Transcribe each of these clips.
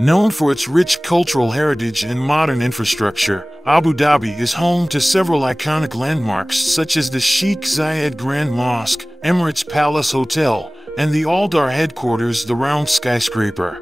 Known for its rich cultural heritage and modern infrastructure, Abu Dhabi is home to several iconic landmarks such as the Sheikh Zayed Grand Mosque, Emirates Palace Hotel, and the Aldar headquarters, the Round Skyscraper.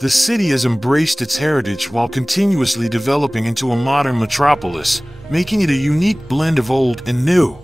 The city has embraced its heritage while continuously developing into a modern metropolis, making it a unique blend of old and new.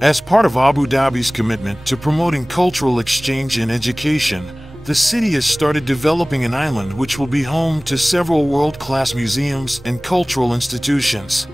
As part of Abu Dhabi's commitment to promoting cultural exchange and education, the city has started developing an island which will be home to several world-class museums and cultural institutions.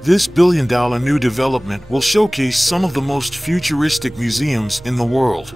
This billion-dollar new development will showcase some of the most futuristic museums in the world.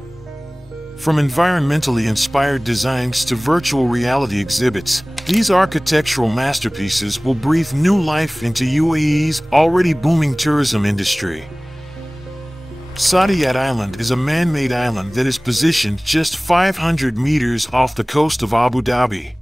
From environmentally inspired designs to virtual reality exhibits, these architectural masterpieces will breathe new life into UAE's already booming tourism industry. Saadiyat Island is a man-made island that is positioned just 500 meters off the coast of Abu Dhabi.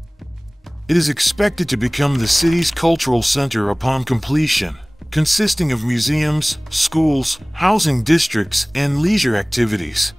It is expected to become the city's cultural center upon completion, consisting of museums, schools, housing districts, and leisure activities.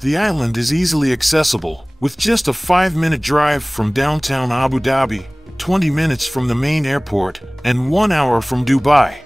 The island is easily accessible, with just a 5-minute drive from downtown Abu Dhabi, 20 minutes from the main airport, and 1 hour from Dubai.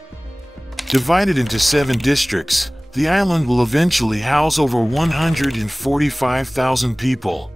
Divided into 7 districts, the island will eventually house over 145,000 people.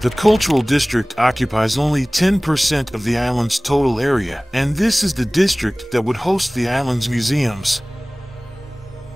The cultural district occupies only 10% of the island's total area, and this is the district that would host the island's museums.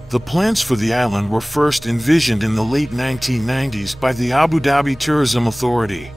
The plans for the island were first envisioned in the late 1990s by the Abu Dhabi Tourism Authority.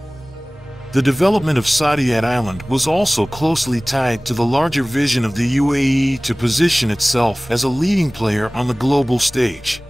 The development of Saadiyat Island was also closely tied to the larger vision of the UAE to position itself as a leading player on the global stage.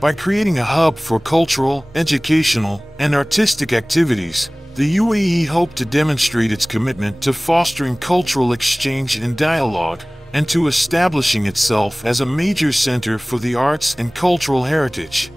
By creating a hub for cultural, educational, and artistic activities, the UAE hoped to demonstrate its commitment to fostering cultural exchange and dialogue, and to establishing itself as a major center for the arts and cultural heritage.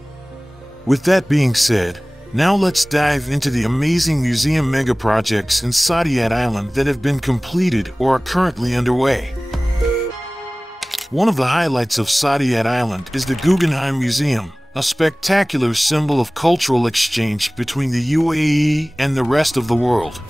With that being said, now let's dive into the amazing museum mega projects in Saadiyat Island that have been completed or are currently underway. One of the highlights of Saadiyat Island is the Guggenheim Museum, a spectacular symbol of cultural exchange between the UAE and the rest of the world.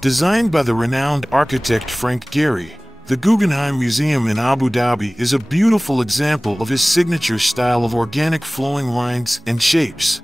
Designed by the renowned architect Frank Gehry, the Guggenheim Museum in Abu Dhabi is a beautiful example of his signature style of organic flowing lines and shapes.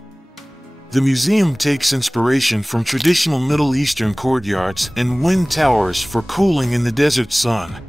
The museum takes inspiration from traditional Middle Eastern courtyards and wind towers for cooling in the desert sun.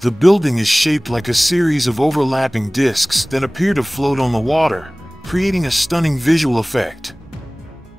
The building is shaped like a series of overlapping discs that appear to float on the water, creating a stunning visual effect.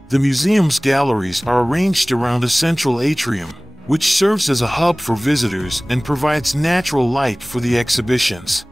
The museum's galleries are arranged around a central atrium, which serves as a hub for visitors and provides natural light for the exhibitions.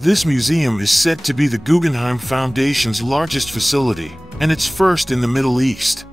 This museum is set to be the Guggenheim Foundation's largest facility, and it's first in the Middle East.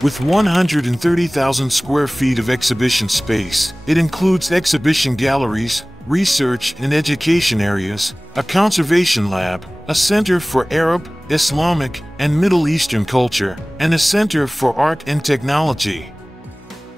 With 130,000 square feet of exhibition space, it includes exhibition galleries, research and education areas, a conservation lab, a center for Arab, Islamic, and Middle Eastern culture, and a center for art and technology.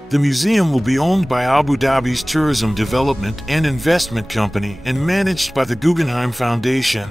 The museum will be owned by Abu Dhabi's Tourism Development and Investment Company and managed by the Guggenheim Foundation.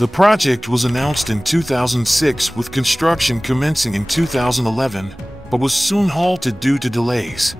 The project was announced in 2006 with construction commencing in 2011, but was soon halted due to delays.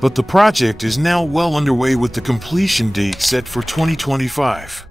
But the project is now well underway with the completion date set for 2025.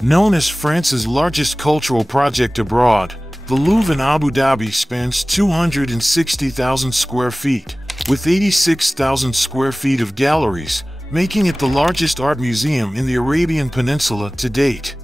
Known as France's largest cultural project abroad, the Louvre in Abu Dhabi spans 260,000 square feet, with 86,000 square feet of galleries, making it the largest art museum in the Arabian Peninsula to date.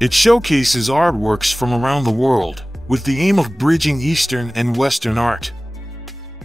It showcases artworks from around the world, with the aim of bridging Eastern and Western art.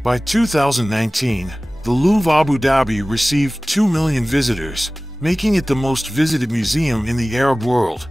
By 2019, the Louvre Abu Dhabi received 2 million visitors, making it the most visited museum in the Arab world.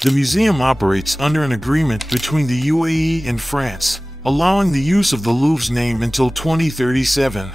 The museum operates under an agreement between the UAE and France, allowing the use of the Louvre's name until 2037.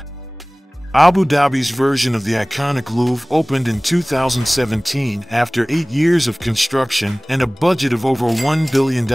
Abu Dhabi's version of the iconic Louvre opened in 2017 after eight years of construction and a budget of over $1 billion.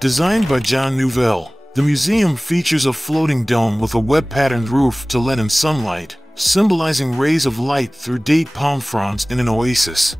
Designed by Jean Nouvel, the museum features a floating dome with a web-patterned roof to let in sunlight, symbolizing rays of light through date palm fronds in an oasis.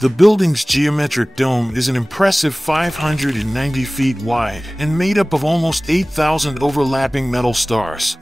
The building's geometric dome is an impressive 590 feet wide and made up of almost 8,000 overlapping metal stars.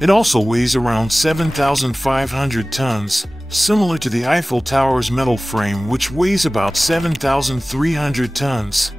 It also weighs around 7,500 tons, similar to the Eiffel Tower's metal frame which weighs about 7,300 tons.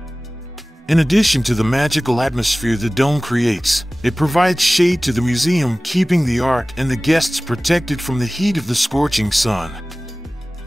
In addition to the magical atmosphere the dome creates, it provides shade to the museum keeping the art and the guests protected from the heat of the scorching sun.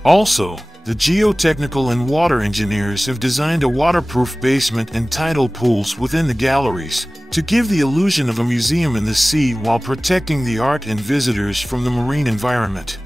Also, the geotechnical and water engineers have designed a waterproof basement and tidal pools within the galleries to give the illusion of a museum in the sea while protecting the art and visitors from the marine environment.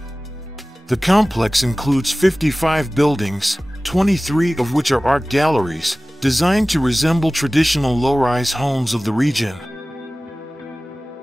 The complex includes 55 buildings, 23 of which are art galleries, designed to resemble traditional low-rise homes of the region.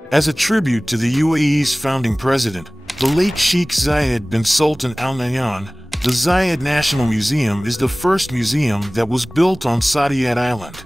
As a tribute to the UAE's founding president, the late Sheikh Zayed bin Sultan Al Nahyan, the Zayed National Museum is the first museum that was built on Saadiyat Island.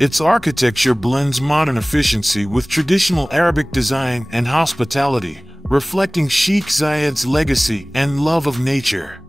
Its architecture blends modern efficiency with traditional Arabic design and hospitality, reflecting Sheikh Zayed's legacy and love of nature.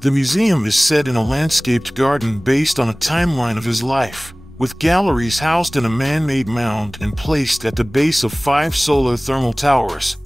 The museum is set in a landscaped garden based on a timeline of his life, with galleries housed in a man-made mound and placed at the base of five solar thermal towers.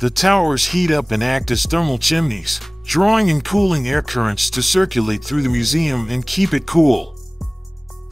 The towers heat up and act as thermal chimneys, drawing and cooling air currents to circulate through the museum and keep it cool.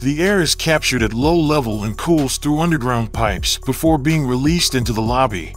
The air is captured at low level and cools through underground pipes before being released into the lobby.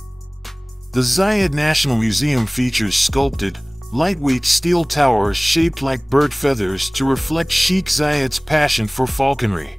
The Zayed National Museum features sculpted, lightweight steel towers shaped like bird feathers to reflect Sheikh Zayed's passion for falconry.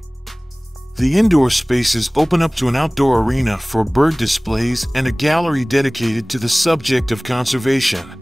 The indoor spaces open up to an outdoor arena for bird displays and a gallery dedicated to the subject of conservation.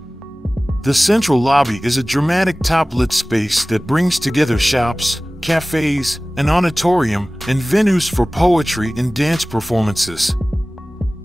The central lobby is a dramatic top-lit space that brings together shops, cafes, an auditorium, and venues for poetry and dance performances.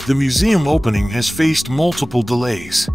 The museum opening has faced multiple delays.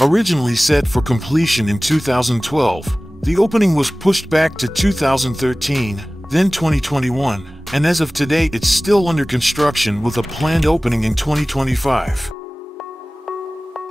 Originally set for completion in 2012, the opening was pushed back to 2013, then 2021, and as of today it's still under construction with a planned opening in 2025.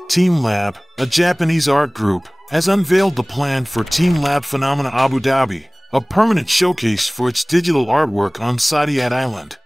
teamLab, a Japanese art group, has unveiled the plan for teamLab Phenomena Abu Dhabi, a permanent showcase for its digital artwork on Saadiyat Island.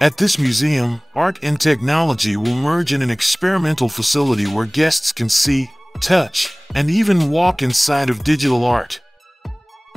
At this museum, art and technology will merge in an experimental facility where guests can see, touch, and even walk inside of digital art.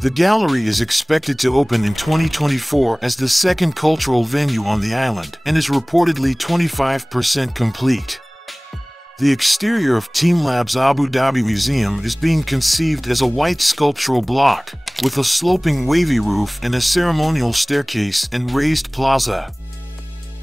The gallery is expected to open in 2024 as the second cultural venue on the island and is reportedly 25% complete. The exterior of teamLab's Abu Dhabi Museum is being conceived as a white sculptural block, with a sloping wavy roof and a ceremonial staircase and raised plaza.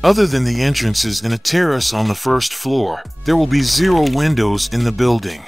Other than the entrances and a terrace on the first floor, there will be zero windows in the building.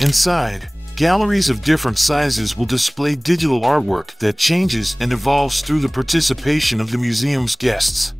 Inside, galleries of different sizes will display digital artwork that changes and evolves through the participation of the museum's guests.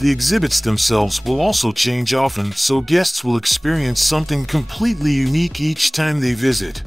The exhibits themselves will also change often, so guests will experience something completely unique each time they visit.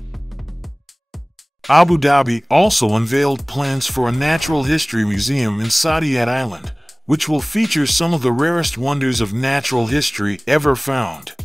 Abu Dhabi also unveiled plans for a natural history museum in Saadiyat Island, which will feature some of the rarest wonders of natural history ever found.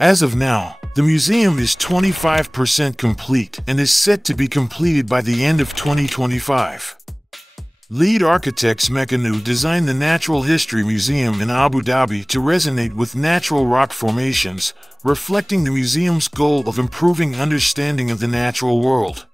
As of now, the museum is 25% complete and is set to be completed by the end of 2025. Lead architects Mecanoo designed the Natural History Museum in Abu Dhabi to resonate with natural rock formations, reflecting the museum's goal of improving understanding of the natural world.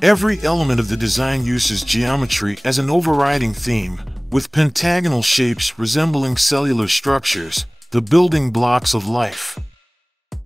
Every element of the design uses geometry as an overriding theme, with pentagonal shapes resembling cellular structures, the building blocks of life.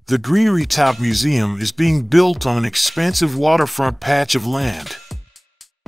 The Greenery Top Museum is being built on an expansive waterfront patch of land.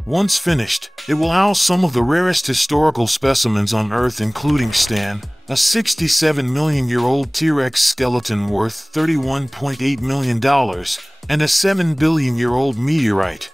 Once finished, it will house some of the rarest historical specimens on Earth including Stan, a 67 million year old T-Rex skeleton worth $31.8 million, and a 7 billion year old meteorite.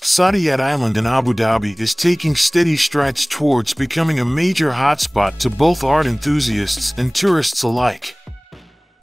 Saadiyat Island in Abu Dhabi is taking steady strides towards becoming a major hotspot to both art enthusiasts and tourists alike.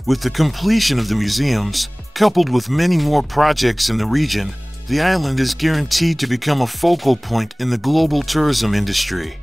With the completion of the museums, coupled with many more projects in the region, the island is guaranteed to become a focal point in the global tourism industry.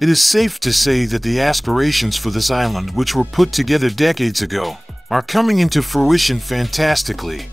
It is safe to say that the aspirations for this island, which were put together decades ago, are coming into fruition fantastically.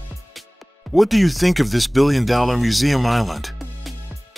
What do you think of this billion dollar museum island?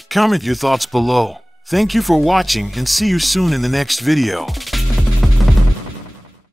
Comment your thoughts below. Thank you for watching and see you soon in the next video.